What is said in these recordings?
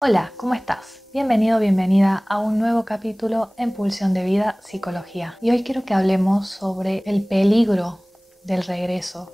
Hola, ¿cómo estás? Bienvenido, bienvenida a un nuevo capítulo en Pulsión de Vida Psicología. Y hoy quiero que hablemos sobre el peligro del regreso,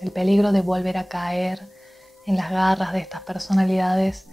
el peligro de volver a caer en las garras de estas personalidades,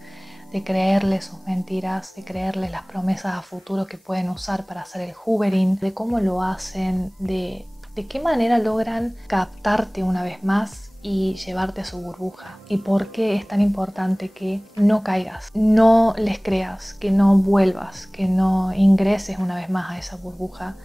de creerles sus mentiras, de creerles las promesas a futuro que pueden usar para hacer el hoovering, de cómo lo hacen, de, de qué manera logran captarte una vez más y llevarte a su burbuja. Y por qué es tan importante que no caigas, no les creas, que no vuelvas, que no ingreses una vez más a esa burbuja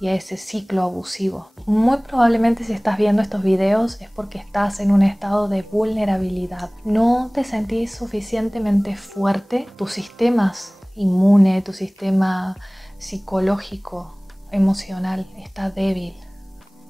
y a ese ciclo abusivo. Muy probablemente si estás viendo estos videos es porque estás en un estado de vulnerabilidad. No te sentís suficientemente fuerte, tu sistema inmune, tu sistema psicológico, emocional está débil.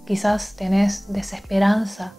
Quizás tenés desesperanza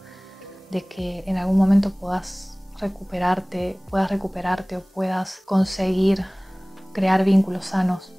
de que en algún momento puedas recuperarte, puedas recuperarte o puedas conseguir crear vínculos sanos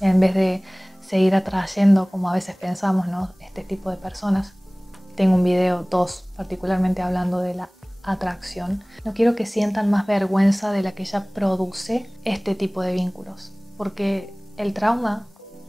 en vez de seguir atrayendo como a veces pensamos, ¿no? Este tipo de personas. Tengo un video, dos, particularmente hablando de la atracción. No quiero que sientan más vergüenza de la que ya produce este tipo de vínculos, porque el trauma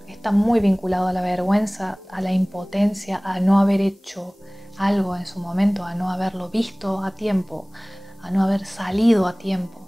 está muy vinculado a la vergüenza, a la impotencia, a no haber hecho algo en su momento, a no haberlo visto a tiempo, a no haber salido a tiempo.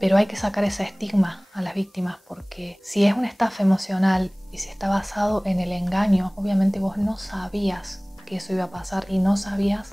Pero hay que sacar ese estigma a las víctimas porque si es una estafa emocional y si está basado en el engaño, obviamente vos no sabías que eso iba a pasar y no sabías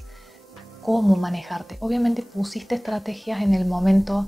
cómo manejarte. Obviamente pusiste estrategias en el momento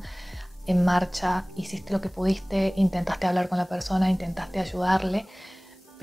en marcha, hiciste lo que pudiste, intentaste hablar con la persona, intentaste ayudarle,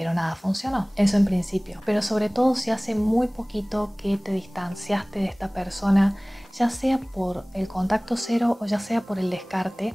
pero nada funcionó. Eso en principio. Pero sobre todo si hace muy poquito que te distanciaste de esta persona, ya sea por el contacto cero o ya sea por el descarte,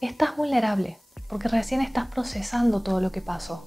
estás vulnerable porque recién estás procesando todo lo que pasó.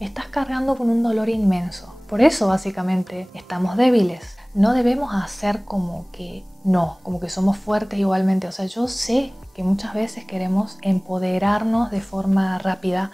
Estás cargando con un dolor inmenso. Por eso básicamente estamos débiles. No debemos hacer como que no, como que somos fuertes igualmente. O sea, yo sé que muchas veces queremos empoderarnos de forma rápida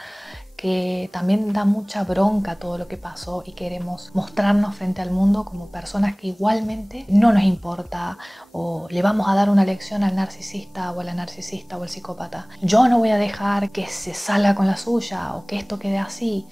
que también da mucha bronca todo lo que pasó y queremos mostrarnos frente al mundo como personas que igualmente no nos importa o le vamos a dar una lección al narcisista o a la narcisista o al psicópata. Yo no voy a dejar que se salga con la suya o que esto quede así.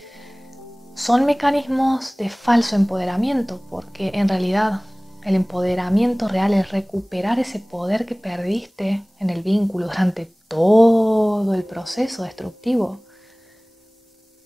Son mecanismos de falso empoderamiento porque en realidad el empoderamiento real es recuperar ese poder que perdiste en el vínculo durante todo el proceso destructivo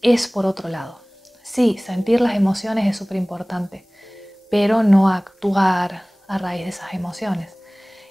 es por otro lado. Sí, sentir las emociones es súper importante, pero no actuar a raíz de esas emociones.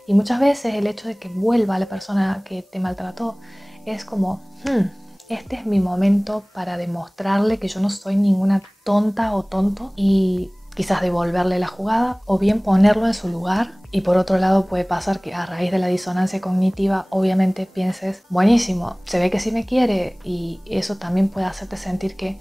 Y muchas veces el hecho de que vuelva la persona que te maltrató es como, hmm, este es mi momento para demostrarle que yo no soy ninguna tonta o tonto y quizás devolverle la jugada o bien ponerlo en su lugar. Y por otro lado puede pasar que a raíz de la disonancia cognitiva obviamente pienses, buenísimo, se ve que sí me quiere y eso también puede hacerte sentir que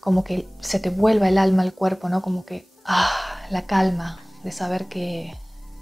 como que se te vuelva el alma al cuerpo, ¿no? Como que, ah, la calma de saber que,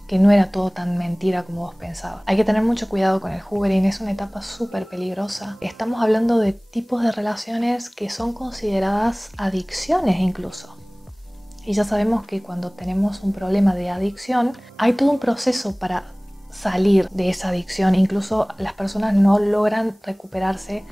que no era todo tan mentira como vos pensabas. Hay que tener mucho cuidado con el hoovering, es una etapa súper peligrosa. Estamos hablando de tipos de relaciones que son consideradas adicciones incluso. Y ya sabemos que cuando tenemos un problema de adicción, hay todo un proceso para salir de esa adicción. Incluso las personas no logran recuperarse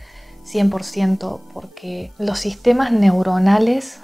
100% porque los sistemas neuronales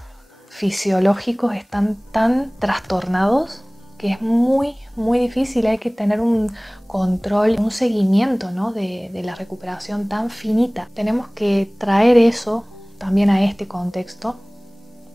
fisiológicos están tan trastornados que es muy, muy difícil. Hay que tener un control, un seguimiento ¿no? de, de la recuperación tan finita. Tenemos que traer eso también a este contexto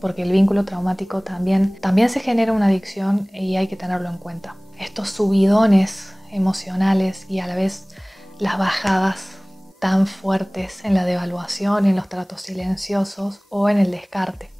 porque el vínculo traumático también, también se genera una adicción y hay que tenerlo en cuenta. Estos subidones emocionales y a la vez las bajadas tan fuertes en la devaluación, en los tratos silenciosos o en el descarte.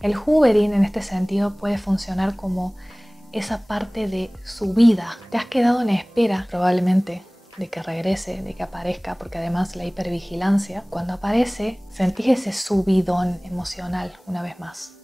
El hoovering en este sentido puede funcionar como esa parte de su vida. Te has quedado en espera probablemente de que regrese, de que aparezca, porque además la hipervigilancia, cuando aparece, sentís ese subidón emocional una vez más.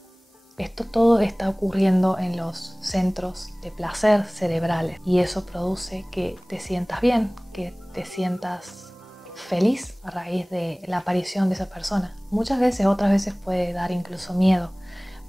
Esto todo está ocurriendo en los centros de placer cerebrales y eso produce que te sientas bien, que te sientas feliz a raíz de la aparición de esa persona. Muchas veces, otras veces puede dar incluso miedo,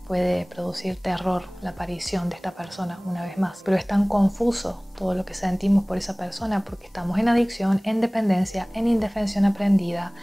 puede producir terror la aparición de esta persona una vez más. Pero es tan confuso todo lo que sentimos por esa persona porque estamos en adicción, en dependencia, en indefensión aprendida.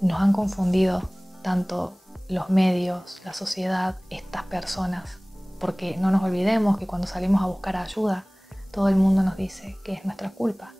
Nos han confundido tanto los medios, la sociedad, estas personas. Porque no nos olvidemos que cuando salimos a buscar ayuda, todo el mundo nos dice que es nuestra culpa,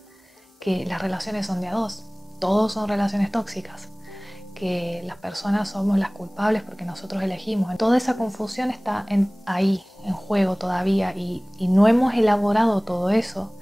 que las relaciones son de a dos, todos son relaciones tóxicas que las personas somos las culpables porque nosotros elegimos. Toda esa confusión está ahí, en juego todavía, y, y no hemos elaborado todo eso,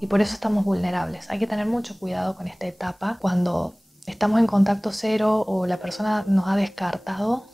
y por eso estamos vulnerables. Hay que tener mucho cuidado con esta etapa cuando estamos en contacto cero o la persona nos ha descartado,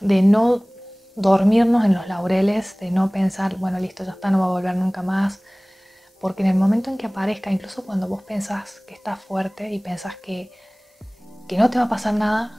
de no dormirnos en los laureles, de no pensar, bueno, listo, ya está, no va a volver nunca más. Porque en el momento en que aparezca, incluso cuando vos pensás que estás fuerte y pensás que que no te va a pasar nada,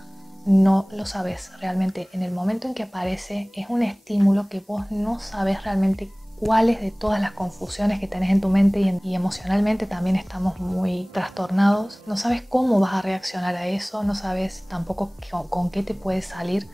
no lo sabes realmente. En el momento en que aparece es un estímulo que vos no sabes realmente cuáles de todas las confusiones que tenés en tu mente y, emocionalmente también estamos muy trastornados. No sabes cómo vas a reaccionar a eso, no sabes tampoco con qué te puedes salir,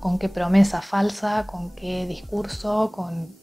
con qué promesa falsa, con qué discurso, con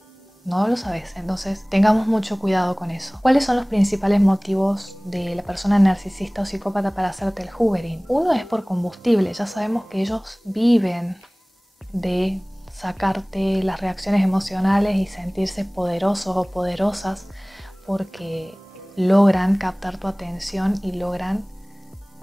no lo sabes. Entonces tengamos mucho cuidado con eso. ¿Cuáles son los principales motivos de la persona narcisista o psicópata para hacerte el hoovering? Uno es por combustible. Ya sabemos que ellos viven de sacarte las reacciones emocionales y sentirse poderosos o poderosas porque logran captar tu atención y logran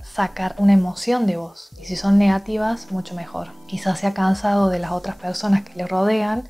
sacar una emoción de vos. Y si son negativas, mucho mejor. Quizás se ha cansado de las otras personas que le rodean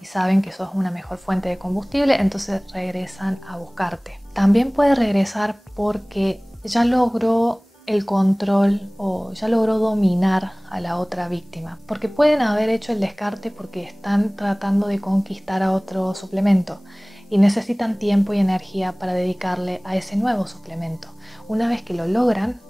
y saben que sos una mejor fuente de combustible, entonces regresan a buscarte. También puede regresar porque ya logró el control o ya logró dominar a la otra víctima. Porque pueden haber hecho el descarte porque están tratando de conquistar a otro suplemento y necesitan tiempo y energía para dedicarle a ese nuevo suplemento. Una vez que lo logran,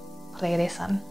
regresan.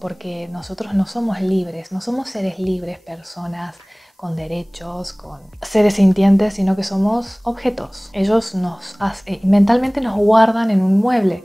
Porque nosotros no somos libres, no somos seres libres, personas con derechos, con seres sintientes, sino que somos objetos. Ellos nos eh, mentalmente nos guardan en un mueble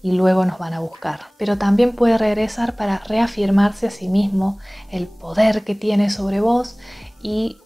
y luego nos van a buscar. Pero también puede regresar para reafirmarse a sí mismo el poder que tiene sobre vos y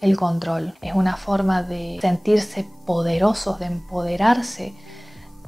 el control. Es una forma de sentirse poderosos, de empoderarse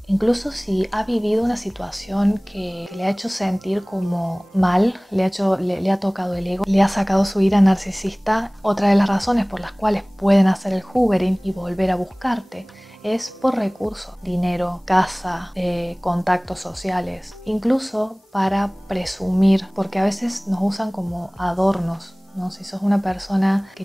incluso si ha vivido una situación que le ha hecho sentir como mal, le ha, hecho, le, ha tocado el ego, le ha sacado su ira narcisista, otra de las razones por las cuales pueden hacer el hoovering y volver a buscarte es por recursos, dinero, casa, eh, contactos sociales, incluso para presumir, porque a veces nos usan como adornos si sos una persona que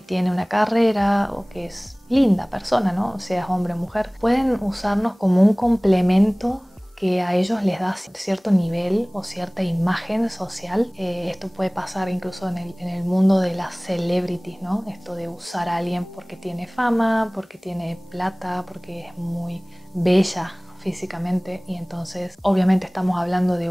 tiene una carrera o que es linda persona, ¿no? Seas hombre o mujer, pueden usarnos como un complemento que a ellos les da cierto nivel o cierta imagen social. Eh, esto puede pasar incluso en el, en el, mundo de las celebrities, ¿no? Esto de usar a alguien porque tiene fama, porque tiene plata, porque es muy bella físicamente y entonces obviamente estamos hablando de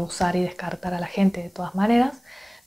usar y descartar a la gente de todas maneras,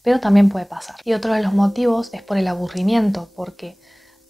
pero también puede pasar. Y otro de los motivos es por el aburrimiento, porque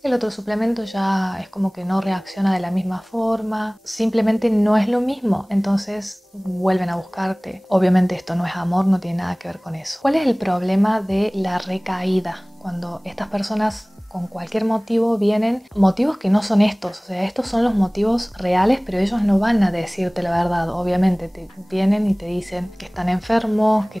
el otro suplemento ya es como que no reacciona de la misma forma, simplemente no es lo mismo, entonces vuelven a buscarte. Obviamente esto no es amor, no tiene nada que ver con eso. ¿Cuál es el problema de la recaída? Cuando estas personas con cualquier motivo vienen motivos que no son estos, o sea, estos son los motivos reales, pero ellos no van a decirte la verdad, obviamente te vienen y te dicen que están enfermos, que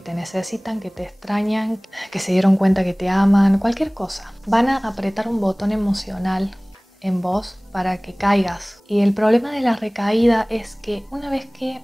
te necesitan, que te extrañan, que se dieron cuenta que te aman, cualquier cosa. Van a apretar un botón emocional en vos para que caigas. Y el problema de la recaída es que una vez que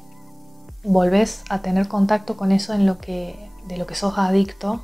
volvés a tener contacto con eso en lo que de lo que sos adicto,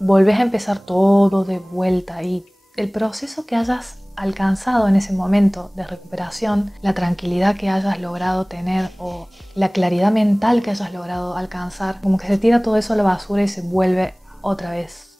volvés a empezar todo de vuelta y el proceso que hayas alcanzado en ese momento de recuperación, la tranquilidad que hayas logrado tener o la claridad mental que hayas logrado alcanzar, como que se tira todo eso a la basura y se vuelve otra vez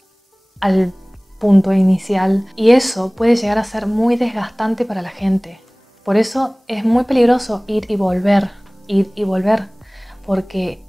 al punto inicial. Y eso puede llegar a ser muy desgastante para la gente. Por eso es muy peligroso ir y volver, ir y volver, porque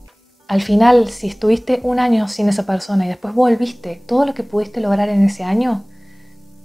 al final, si estuviste un año sin esa persona y después volviste, todo lo que pudiste lograr en ese año,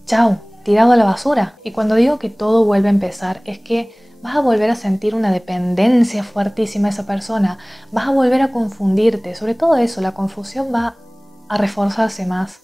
chao, tirado a la basura. Y cuando digo que todo vuelve a empezar, es que vas a volver a sentir una dependencia fuertísima de esa persona, vas a volver a confundirte, sobre todo eso, la confusión va a reforzarse más,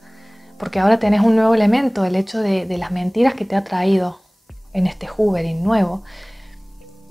porque ahora tenés un nuevo elemento, el hecho de, de las mentiras que te ha traído en este hoovering nuevo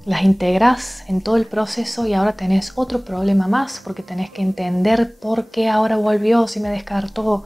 las integras en todo el proceso y ahora tenés otro problema más porque tenés que entender por qué ahora volvió si me descartó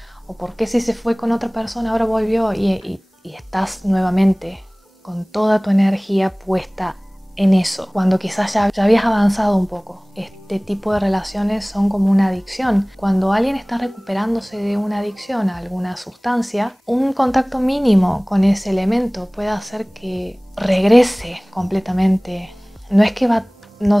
o por qué si se fue con otra persona ahora volvió y, y estás nuevamente con toda tu energía puesta en eso, cuando quizás ya, ya, habías avanzado un poco. Este tipo de relaciones son como una adicción. Cuando alguien está recuperándose de una adicción a alguna sustancia, un contacto mínimo con ese elemento puede hacer que regrese completamente. No es que va, no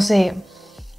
sé,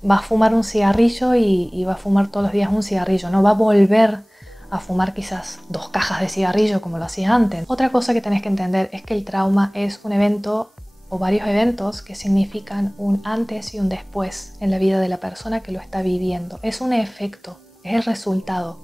va a fumar un cigarrillo y, y va a fumar todos los días un cigarrillo, no va a volver a fumar quizás dos cajas de cigarrillo como lo hacía antes. Otra cosa que tenés que entender es que el trauma es un evento o varios eventos que significan un antes y un después en la vida de la persona que lo está viviendo. Es un efecto, es el resultado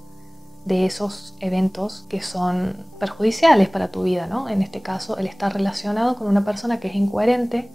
de esos eventos que son perjudiciales para tu vida, ¿no? En este caso, el estar relacionado con una persona que es incoherente,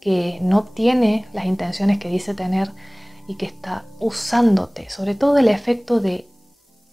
que no tiene las intenciones que dice tener y que está usándote, sobre todo el efecto de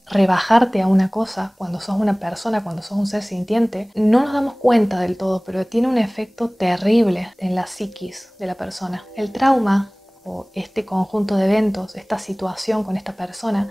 rebajarte a una cosa cuando sos una persona, cuando sos un ser sintiente, no nos damos cuenta del todo, pero tiene un efecto terrible en la psiquis de la persona. El trauma o este conjunto de eventos, esta situación con esta persona,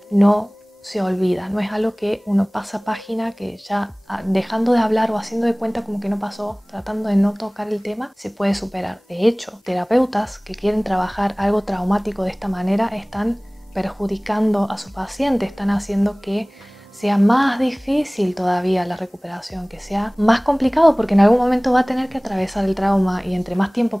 no se olvida, no es algo que uno pasa página, que ya ah, dejando de hablar o haciendo de cuenta como que no pasó, tratando de no tocar el tema, se puede superar. De hecho, terapeutas que quieren trabajar algo traumático de esta manera están perjudicando a su paciente, están haciendo que sea más difícil todavía la recuperación, que sea más complicado porque en algún momento va a tener que atravesar el trauma y entre más tiempo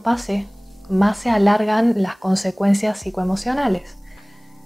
pase, más se alargan las consecuencias psicoemocionales,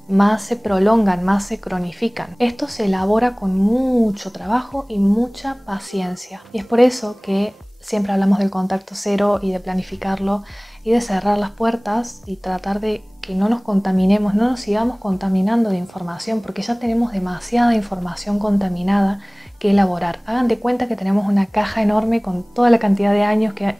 más se prolongan, más se cronifican. Esto se elabora con mucho trabajo y mucha paciencia. Y es por eso que siempre hablamos del contacto cero y de planificarlo y de cerrar las puertas y tratar de que no nos contaminemos, no nos sigamos contaminando de información, porque ya tenemos demasiada información contaminada que elaborar. Hagan de cuenta que tenemos una caja enorme con toda la cantidad de años que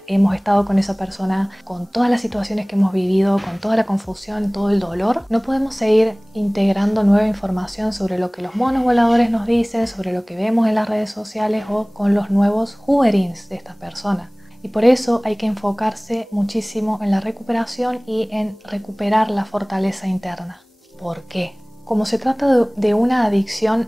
hemos estado con esa persona, con todas las situaciones que hemos vivido, con toda la confusión, todo el dolor. No podemos seguir integrando nueva información sobre lo que los monos voladores nos dicen, sobre lo que vemos en las redes sociales o con los nuevos hoverings de estas personas. Y por eso hay que enfocarse muchísimo en la recuperación y en recuperar la fortaleza interna. ¿Por qué? Como se trata de una adicción,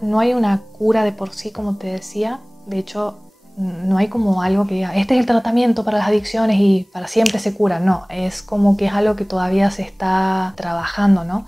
no hay una cura de por sí, como te decía. De hecho, no hay como algo que diga, este es el tratamiento para las adicciones y para siempre se cura. No, es como que es algo que todavía se está trabajando, ¿no?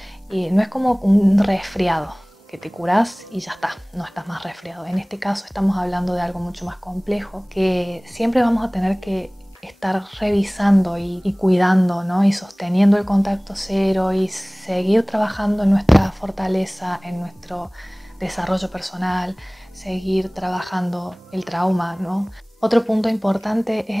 Y no es como un resfriado que te curas y ya está, no estás más resfriado. En este caso estamos hablando de algo mucho más complejo que siempre vamos a tener que estar revisando y, cuidando ¿no? y sosteniendo el contacto cero y seguir trabajando en nuestra fortaleza, en nuestro desarrollo personal, seguir trabajando el trauma. ¿no? Otro punto importante es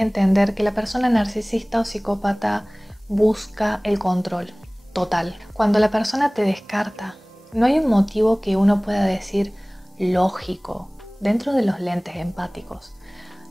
entender que la persona narcisista o psicópata busca el control total. Cuando la persona te descarta no hay un motivo que uno pueda decir lógico dentro de los lentes empáticos.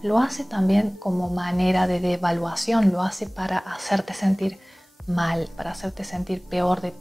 Lo hace también como manera de devaluación, lo hace para hacerte sentir mal, para hacerte sentir peor de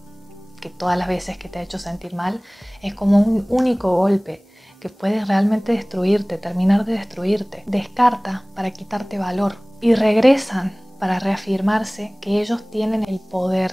que todas las veces que te ha hecho sentir mal. Es como un único golpe que puede realmente destruirte, terminar de destruirte. Descarta para quitarte valor y regresan para reafirmarse que ellos tienen el poder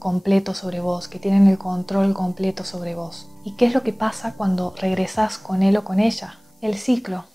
completo sobre vos, que tienen el control completo sobre vos. ¿Y qué es lo que pasa cuando regresas con él o con ella? El ciclo,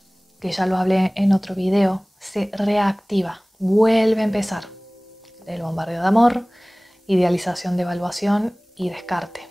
que ya lo hablé en otro video, se reactiva, vuelve a empezar. El bombardeo de amor, idealización de evaluación y descarte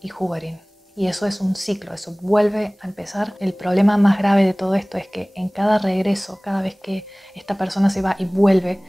y hoovering. Y eso es un ciclo, eso vuelve a empezar. El problema más grave de todo esto es que en cada regreso, cada vez que esta persona se va y vuelve,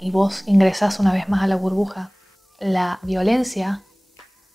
y vos ingresás una vez más a la burbuja, la violencia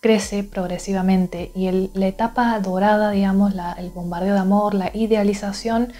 crece progresivamente y la etapa dorada, digamos, el bombardeo de amor, la idealización,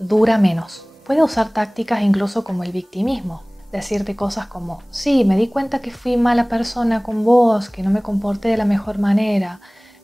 dura menos. Puede usar tácticas incluso como el victimismo, decirte cosas como, sí, me di cuenta que fui mala persona con vos, que no me comporté de la mejor manera,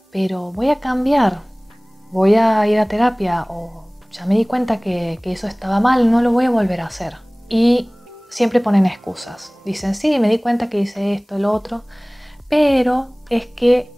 pero voy a cambiar, voy a ir a terapia o ya me di cuenta que, que eso estaba mal, no lo voy a volver a hacer. Y siempre ponen excusas. Dicen, sí, me di cuenta que hice esto, el otro, pero es que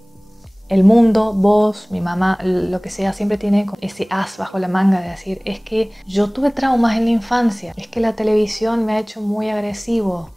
el mundo, vos, mi mamá, lo que sea, siempre tiene ese as bajo la manga de decir, es que yo tuve traumas en la infancia, es que la televisión me ha hecho muy agresivo.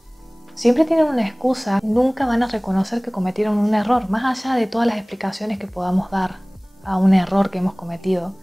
Siempre tienen una excusa, nunca van a reconocer que cometieron un error, más allá de todas las explicaciones que podamos dar a un error que hemos cometido.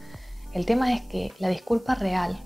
El tema es que la disculpa real,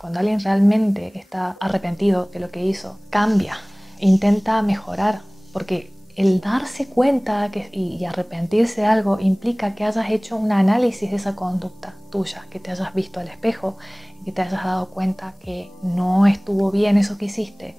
cuando alguien realmente está arrepentido de lo que hizo, cambia, intenta mejorar, porque el darse cuenta que, y, arrepentirse de algo implica que hayas hecho un análisis de esa conducta tuya, que te hayas visto al espejo y que te hayas dado cuenta que no estuvo bien eso que hiciste.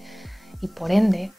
Y por ende,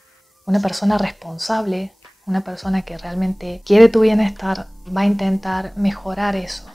una persona responsable, una persona que realmente quiere tu bienestar, va a intentar mejorar eso.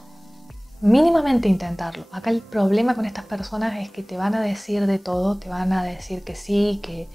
Mínimamente intentarlo. Acá el problema con estas personas es que te van a decir de todo, te van a decir que sí, que,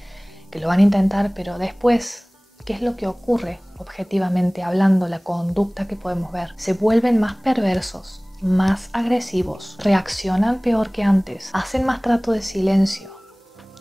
que lo van a intentar, pero después ¿Qué es lo que ocurre objetivamente hablando, la conducta que podemos ver? Se vuelven más perversos, más agresivos, reaccionan peor que antes, hacen más trato de silencio.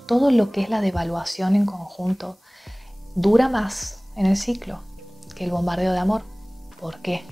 Todo lo que es la devaluación en conjunto dura más en el ciclo que el bombardeo de amor. ¿Por qué?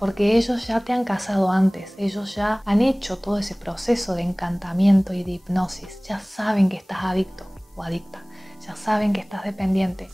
Porque ellos ya te han casado antes, ellos ya han hecho todo ese proceso de encantamiento y de hipnosis, ya saben que estás adicto o adicta, ya saben que estás dependiente,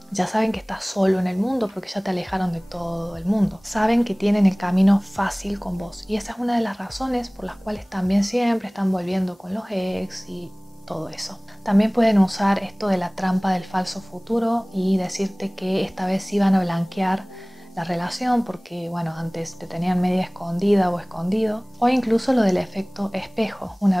ya saben que estás solo en el mundo porque ya te alejaron de todo el mundo. Saben que tienen el camino fácil con vos. Y esa es una de las razones por las cuales también siempre están volviendo con los ex y todo eso. También pueden usar esto de la trampa del falso futuro y decirte que esta vez sí van a blanquear la relación porque, bueno, antes te tenían media escondida o escondido. O incluso lo del efecto espejo. Una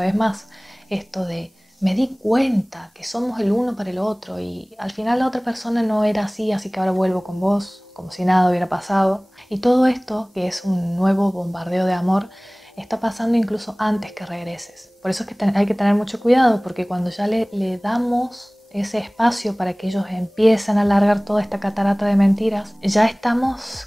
vez más, esto de me di cuenta que somos el uno para el otro y al final la otra persona no era así, así que ahora vuelvo con vos, como si nada hubiera pasado. Y todo esto, que es un nuevo bombardeo de amor, está pasando incluso antes que regreses. Por eso es que hay que tener mucho cuidado, porque cuando ya le, le damos ese espacio para que ellos empiecen a alargar toda esta catarata de mentiras, ya estamos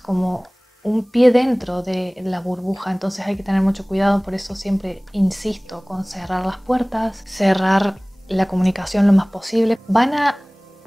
como un pie dentro de la burbuja, entonces hay que tener mucho cuidado, por eso siempre insisto con cerrar las puertas, cerrar la comunicación lo más posible. Van a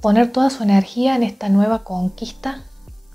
poner toda su energía en esta nueva conquista,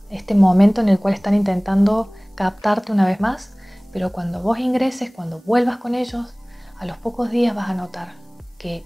este momento en el cual están intentando captarte una vez más, pero cuando vos ingreses, cuando vuelvas con ellos, a los pocos días vas a notar que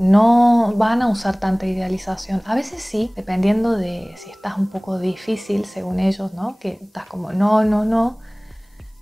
no van a usar tanta idealización. A veces sí, dependiendo de si estás un poco difícil según ellos, ¿no? Que estás como no, no, no.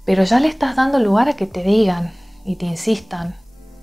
Pero ya le estás dando lugar a que te digan y te insistan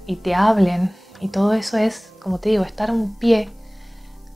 y te hablen. Y todo eso es, como te digo, estar un pie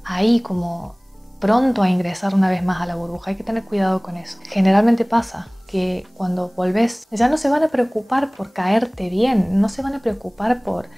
ahí como pronto a ingresar una vez más a la burbuja. Hay que tener cuidado con eso. Generalmente pasa que cuando volvés ya no se van a preocupar por caerte bien, no se van a preocupar por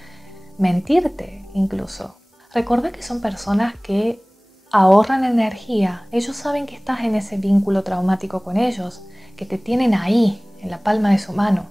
mentirte incluso. Recuerda que son personas que ahorran energía. Ellos saben que estás en ese vínculo traumático con ellos, que te tienen ahí, en la palma de su mano.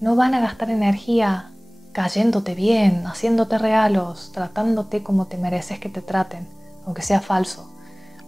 No van a gastar energía cayéndote bien, haciéndote regalos, tratándote como te mereces que te traten, aunque sea falso,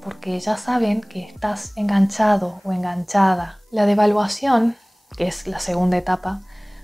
porque ya saben que estás enganchado o enganchada. La devaluación, que es la segunda etapa,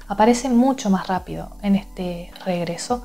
aparece mucho más rápido en este regreso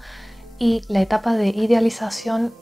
y la etapa de idealización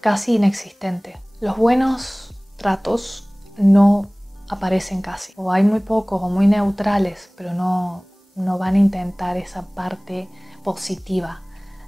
casi inexistente. Los buenos tratos no aparecen casi, o hay muy pocos o muy neutrales, pero no, no van a intentar esa parte positiva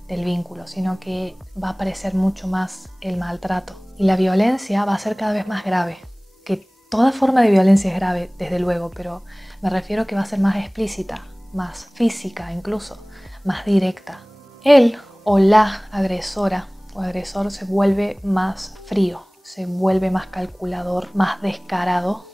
del vínculo, sino que va a aparecer mucho más el maltrato. Y la violencia va a ser cada vez más grave, que toda forma de violencia es grave, desde luego, pero me refiero que va a ser más explícita, más física incluso, más directa. Él o la agresora o agresor se vuelve más frío, se vuelve más calculador, más descarado.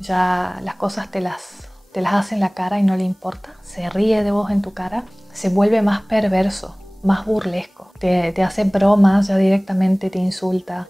Ya las cosas te las, te las hace en la cara y no le importa. Se ríe de vos en tu cara. Se vuelve más perverso, más burlesco. Te, hace bromas, ya directamente te insulta.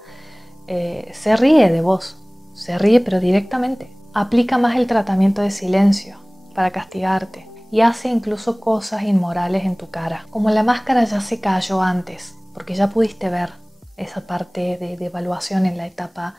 Eh, se ríe de vos. Se ríe pero directamente. Aplica más el tratamiento de silencio para castigarte y hace incluso cosas inmorales en tu cara. Como la máscara ya se cayó antes, porque ya pudiste ver esa parte de, evaluación en la etapa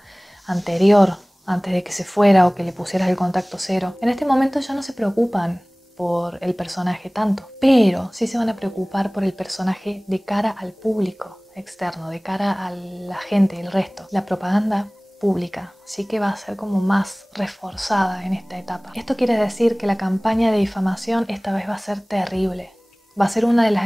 anterior, antes de que se fuera o que le pusieras el contacto cero. En este momento ya no se preocupan por el personaje tanto, pero sí se van a preocupar por el personaje de cara al público externo, de cara a la gente, el resto. La propaganda pública, así que va a ser como más reforzada en esta etapa. Esto quiere decir que la campaña de difamación esta vez va a ser terrible, va a ser una de las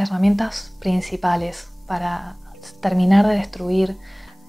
herramientas principales para terminar de destruir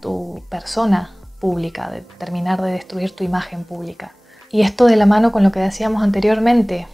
tu persona pública, de terminar de destruir tu imagen pública. Y esto de la mano con lo que decíamos anteriormente,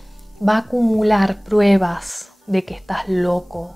va a acumular pruebas de que estás loco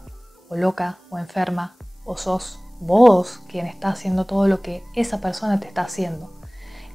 o loca o enferma o sos vos quien está haciendo todo lo que esa persona te está haciendo.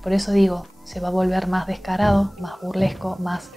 Por eso digo, se va a volver más descarado, más burlesco, más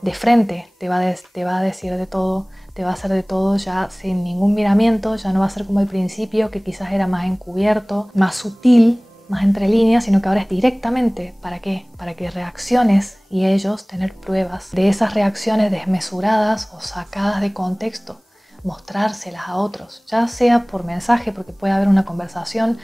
de frente, te va, te va a decir de todo, te va a hacer de todo ya sin ningún miramiento, ya no va a ser como el principio que quizás era más encubierto, más sutil, más entre líneas, sino que ahora es directamente, ¿para qué? Para que reacciones y ellos tener pruebas de esas reacciones desmesuradas o sacadas de contexto mostrárselas a otros, ya sea por mensaje, porque puede haber una conversación,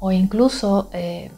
o incluso eh,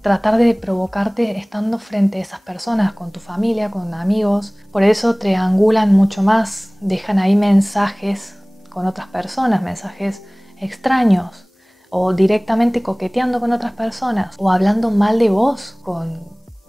tratar de provocarte estando frente a esas personas, con tu familia, con amigos. Por eso triangulan mucho más, dejan ahí mensajes con otras personas, mensajes extraños, o directamente coqueteando con otras personas, o hablando mal de vos con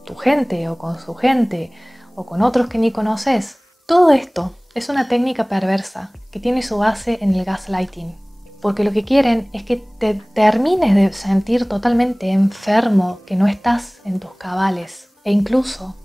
tu gente, o con su gente, o con otros que ni conoces. Todo esto es una técnica perversa que tiene su base en el gaslighting, porque lo que quieren es que te termines de sentir totalmente enfermo, que no estás en tus cabales. E incluso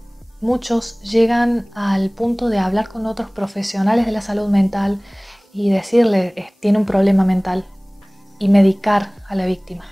muchos llegan al punto de hablar con otros profesionales de la salud mental y decirle tiene un problema mental y medicar a la víctima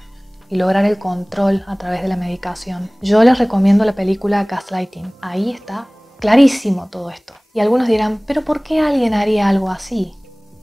y lograr el control a través de la medicación. Yo les recomiendo la película Gaslighting. Ahí está clarísimo todo esto. Y algunos dirán, pero ¿por qué alguien haría algo así?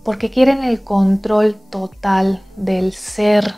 Porque quieren el control total del ser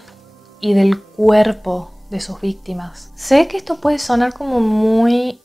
y del cuerpo de sus víctimas. Sé que esto puede sonar como muy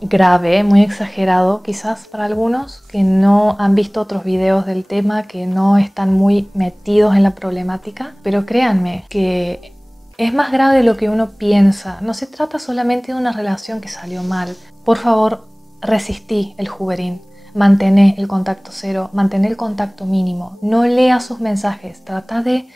grave, muy exagerado quizás para algunos que no han visto otros videos del tema, que no están muy metidos en la problemática, pero créanme que es más grave de lo que uno piensa. No se trata solamente de una relación que salió mal. Por favor, resistí el juberín. Mantener el contacto cero, mantener el contacto mínimo. No lea sus mensajes. Trata de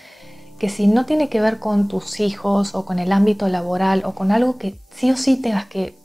que si no tiene que ver con tus hijos o con el ámbito laboral o con algo que sí o sí tengas que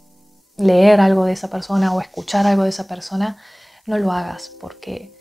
leer algo de esa persona o escuchar algo de esa persona, no lo hagas porque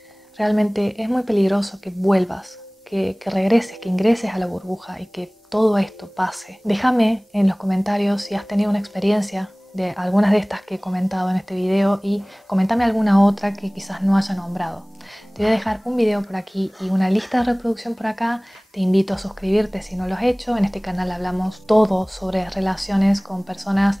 realmente es muy peligroso que vuelvas, que, regreses, que ingreses a la burbuja y que todo esto pase. Déjame en los comentarios si has tenido una experiencia de algunas de estas que he comentado en este video y comentame alguna otra que quizás no haya nombrado. Te voy a dejar un video por aquí y una lista de reproducción por acá. Te invito a suscribirte si no lo has hecho. En este canal hablamos todo sobre relaciones con personas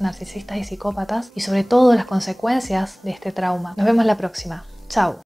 narcisistas y psicópatas y sobre todo las consecuencias de este trauma. Nos vemos la próxima. Chao.